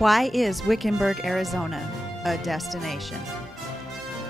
Why is Wickenburg, Arizona a destination?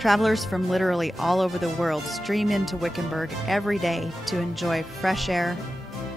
Travelers from literally all over the world stream into Wickenburg every day to enjoy fresh air,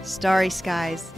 starry skies,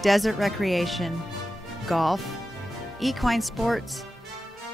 desert recreation, golf, equine sports,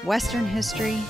Western history,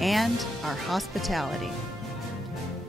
and our hospitality.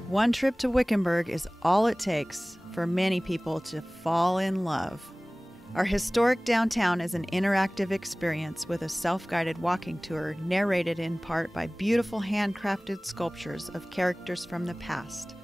One trip to Wickenburg is all it takes for many people to fall in love. Our historic downtown is an interactive experience with a self guided walking tour narrated in part by beautiful handcrafted sculptures of characters from the past.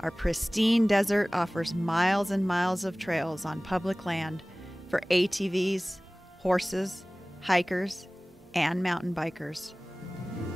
Our pristine desert offers miles and miles of trails on public land for ATVs, horses, hikers, and mountain bikers.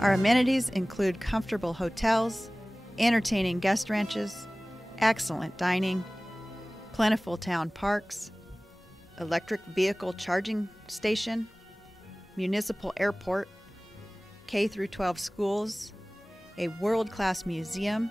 Our amenities include comfortable hotels, entertaining guest ranches, excellent dining, plentiful town parks, electric vehicle charging station, municipal airport, K through 12 schools, a world-class museum,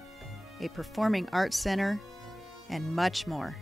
a performing arts center, and much more.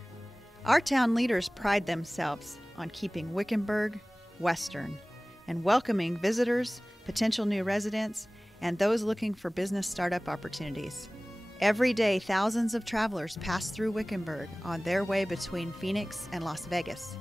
Our town leaders pride themselves on keeping Wickenburg Western and welcoming visitors, potential new residents, and those looking for business startup opportunities. Every day, thousands of travelers pass through Wickenburg on their way between Phoenix and Las Vegas.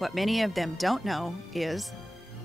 What many of them don't know is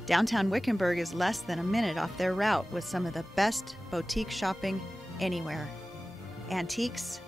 downtown Wickenburg is less than a minute off their route with some of the best boutique shopping anywhere. Antiques,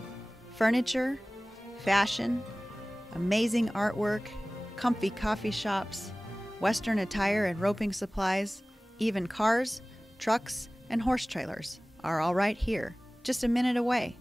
furniture, fashion, amazing artwork, comfy coffee shops, Western attire and roping supplies, even cars, trucks, and horse trailers are all right here, just a minute away.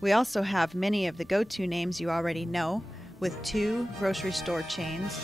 We also have many of the go to names you already know, with two grocery store chains,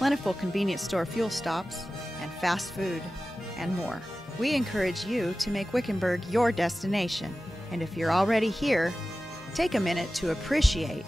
plentiful convenience store fuel stops, and fast food, and more. We encourage you to make Wickenburg your destination. And if you're already here, take a minute to appreciate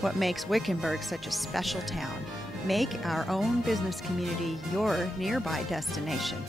what makes Wickenburg such a special town. Make our own business community your nearby destination.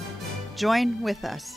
Join with us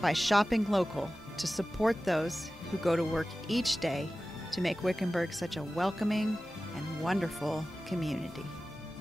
by shopping local to support those who go to work each day to make Wickenburg such a welcoming and wonderful community.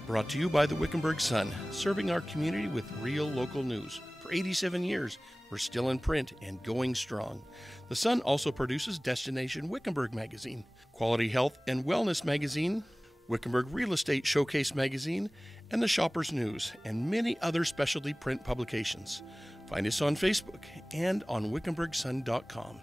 Brought to you by the Wickenburg Sun, serving our community with real local news. For 87 years, we're still in print and going strong. The Sun also produces Destination Wickenburg magazine, Quality Health and Wellness magazine, Wickenburg Real Estate Showcase magazine, and the Shoppers News, and many other specialty print publications. Find us on Facebook and on wickenburgsun.com.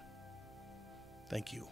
Thank you.